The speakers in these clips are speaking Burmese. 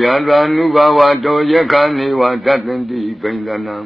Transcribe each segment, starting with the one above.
ယတာနုဘဝတောယခနေဝတတ္တန္တိပိန္ဒနံ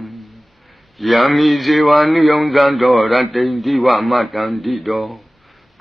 ယမိဇေဝနုယုံဇံတော်ရတ္တိန္တိဝမတန္တိတော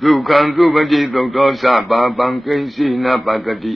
ဒုက္ခံသုပတိသုတ်တော်သဘာပံကိဉ္စီနပတတိ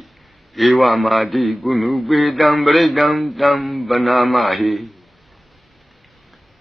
ဧဝမာတိကုဏုပေတံပရိတံတံပနာမဟိ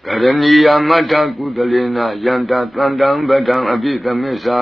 ကရဏီယမတ္ထကုသလေနယန္တသန္တံပဒံအပိသမစ္ဆာ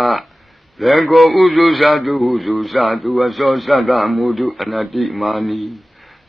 လေကိုဥစုသတုဟုစုသတုအစောသတ္တမုဒုအနတိမာနီ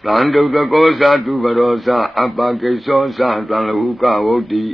သံဒုတကောသတုဘရောသအပကိသောသသံလဟုကဝုတ်တိ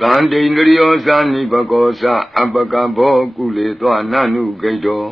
သံဒိန္ဒရိယောသနိဘကောသအပကဘောကုလေသောနနုဂိတော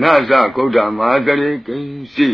နသကုဋ္ဌမာတရေကိဉ္စီ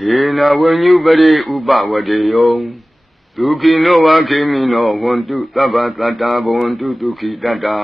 ယေနဝဉ္ညုပရိဥပဝတေယောဒုခိနောဝခေမိနောဝန္တုသဗ္ဗတတ္တာဘဝန္တုဒုခိတတ္တာ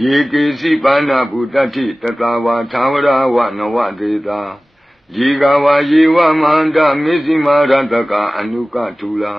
ယေကေစီပါဏဗုတ္တိတတဝါသာဝရဝနဝတေတာယေကဝါယေဝမန္တမေဇိမာရတကအနုကထူလာ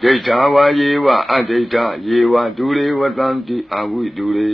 ဒိဋ္ဌာဝါယေဝအဒိဋ္ဌယေဝဒုရေဝတံတိအဝိဒုရေ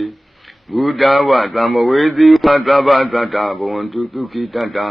ဘုဒ္ဓဝသမ္မဝေတိဝသဗ္ဗတတ္တာဘဝန္တုဒုခိတတ္တာ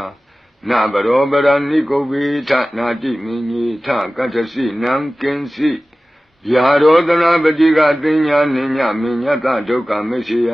နဘရောပရဏိကုဗေထနာတိမင်းကြီးထကတ္တစီနံကင်စီ ယာရောဒနာပတိကတင်ညာနိညာမညတဒုက္ခမရှိယ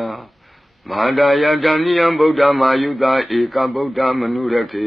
မဟာဒယတဏိယံဗုဒ္ဓမာယုတာဧကဗုဒ္ဓမနုရခေ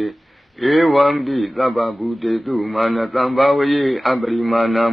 ဧဝံတိသဗ္ဗဗုတေတုမာနတံဘာဝယေအပရိမာဏံ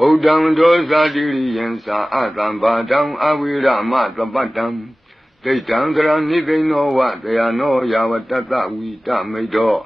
ဩဒံဒောဇာတိရိယံသာအတံဘာတံအဝိရမသပတ္တံဒိဋ္ဌံသရဏိသိနောဝတယနောယာဝတ္တဝိတမိတ်တော်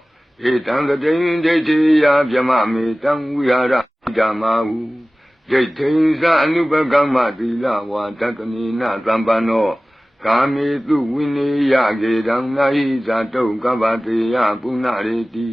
ဧတံတတိယဒိဋ္ဌိယဗျမမေတံဝိဟာရဓမ္မာဟု ဒိဋ္ဌိသအနုပကမ္မသီလဝါတတနိနသံပန္နောကာမေတုဝိနေယကေတံနာဟိဇာတုကဗ္ဗတေယပုဏ္ဏရေတိ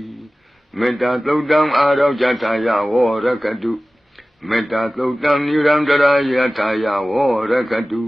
မေတ္တာသုတ်တံအာရောဇထာယဝရကတုမေတ္တာသုတ်တံနိရန္တရာယထာယဝရကတု